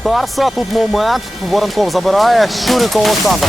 Старса. Тут момент. Воронков забирає. Щуріков Олександр.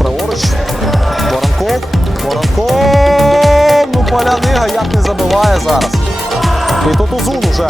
Праворуч. Воронков. Воронков. Ну, Полянига як не забиває зараз. І тут Узун уже.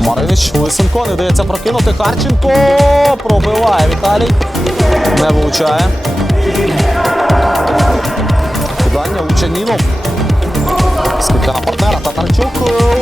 Маринич Лисенко не дається прокинути. Харченко пробиває Віталій. Не влучає. Кидання Лучанінов. Скидка на партнера. Татарчук.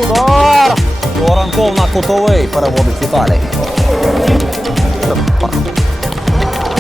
Удар. Воронков на кутовий переводить Віталій.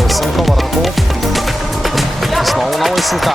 Лисенко, Воронков. Знову на Лисенка.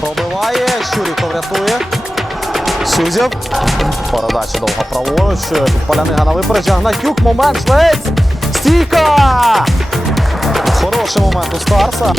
Пробиває. Щуріков рятує. Сюзєв. Передача довга праворуч. Тут Полянига на випередження. Гнатюк. Момент. Швець. Стійка. Хороший момент у Старса.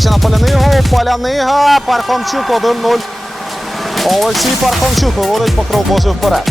Передача на Полянигу. Полянига. Пархомчук 1-0. Олексій Пархомчук виводить покров Божий вперед.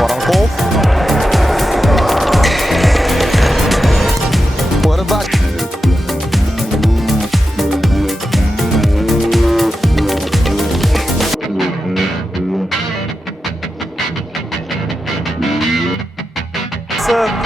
Воронков.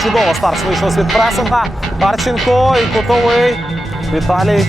Чудово старт вийшов від пресинга. Харченко і кутовий. Віталій.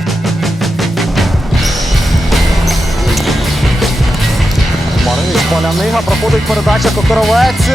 Маринич Полянига проходить передача Кокоровець.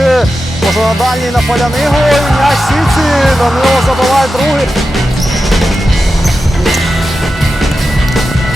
Може на дальній на Полянигу. М'яч Сіці. Данило забиває другий.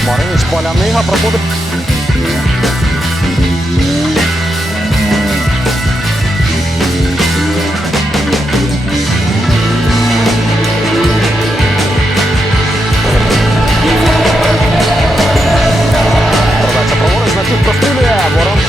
Маринич Полянига проходить.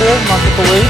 Воронков на кутовий.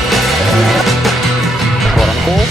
Воронков.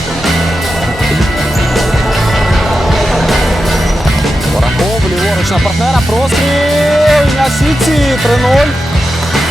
Воронков, ліворуч на партнера. Простріл. На сіці. 3-0.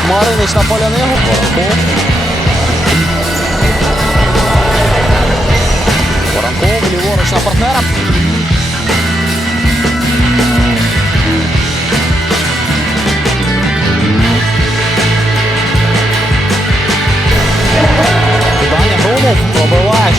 Маринич на полянигу. Воронков.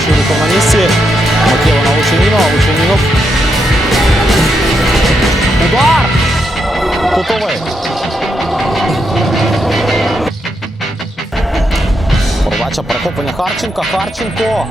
Щуриков на місці. Микола на Лучанінова, Лучанінов. Удар! Кутовий. Передача перехоплення Харченка. Харченко.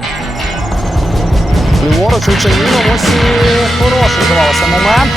Ліворуч Лучанінов. Ось і хороший здавалося момент.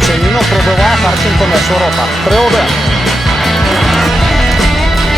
Лучанінов пробиває Харченко на ворота. 3-1.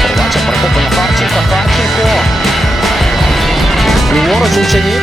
Передача перехоплення Харченка. Харченко. Ліворуч Ученік.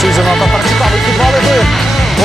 Сюзена Татарчука викидвали ви.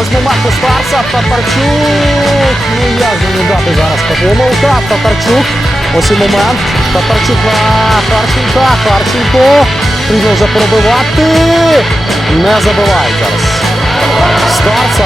Ось момент у Старса. Татарчук. Ну як же не дати зараз помилка. Татарчук. Ось і момент. Татарчук на Харченка. Харченко. Потрібно вже пробивати. Не забивають зараз. Старса.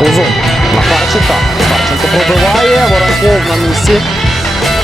Узун. На Харченка. Харченко пробиває. Воронков на місці.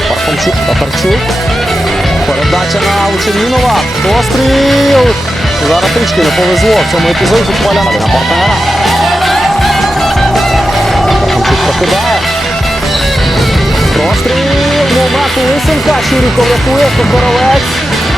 Пархомчук. Татарчук. Передача на Ученінова. Постріл. Зараз трішки не повезло. В цьому епізоді Поляна на партнера. Пархомчук покидає. Простріл. Момент Лисенка. Щуріков рятує. Кокоровець.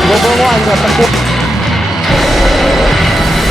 Добивання тако.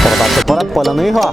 Передача вперед. Полянига.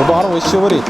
Удар вище воріт.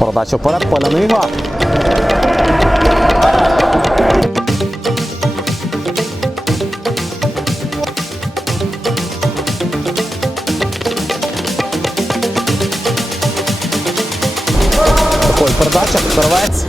Передача вперед, Полянига. Такой передача, Первець.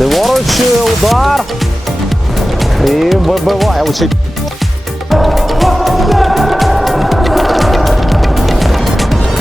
Ліворуч, удар. І вибиває учить.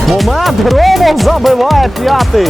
Момент Громов забиває п'ятий.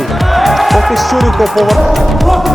Поки Щуріков повер...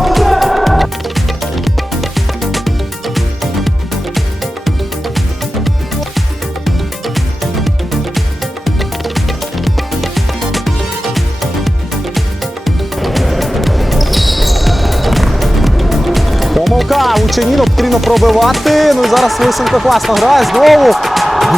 Марчаніно потрібно пробивати. Ну і зараз Лисенко класно грає. Знову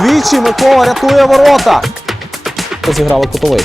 двічі Микола рятує ворота. Зіграли кутовий.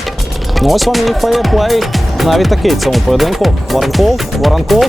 Ну ось вам і феєплей. Навіть такий цьому поєдинку. Воронков, Воронков.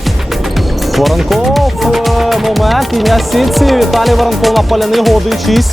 Воронков. е, Момент. І м'яч. Віталій Воронков на паляниго 1-6.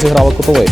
Зіграли кутовий.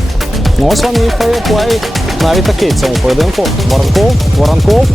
Ну ось вам і феєплей. Навіть такий цьому поєдинку. Воронков, Воронков.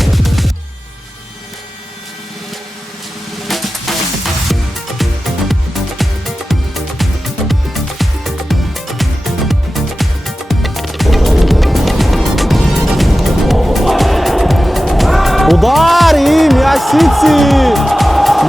Удар і м'яч сітці.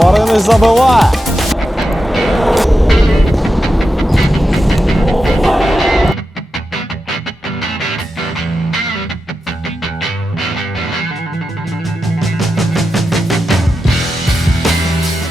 Маринич забиває.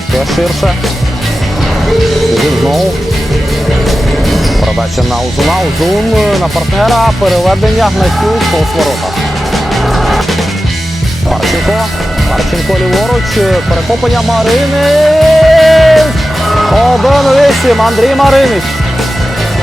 Ще ширше. Сидить знову. Передача на Узуна. Узун на партнера. Переведення Гнатюк по ворота. Марченко. Марченко ліворуч. Перехоплення Маринич. 1-8. Андрій Маринич.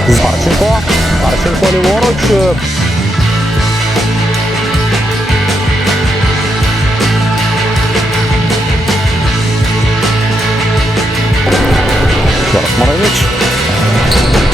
Марченко. Марченко ліворуч. Зараз Маринич.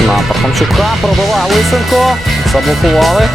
На Пархомчука пробиває Лисенко. Заблокували.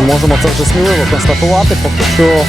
Можемо це вже сміливо констатувати, поки що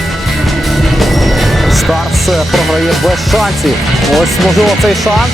Старс програє без шансів. Ось можливо цей шанс.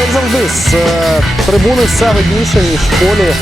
Як завжди, з е, трибуни все видніше, ніж в полі.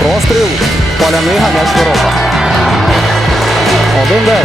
Простріл. Палянига, м'яч ворота. 1-9.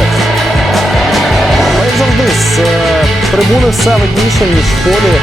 А Як завжди, з е, трибуни все видніше, ніж в полі.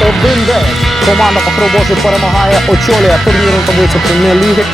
1-9. Команда Покров Божий перемагає, очолює турнірну таблицю прем'єр-ліги.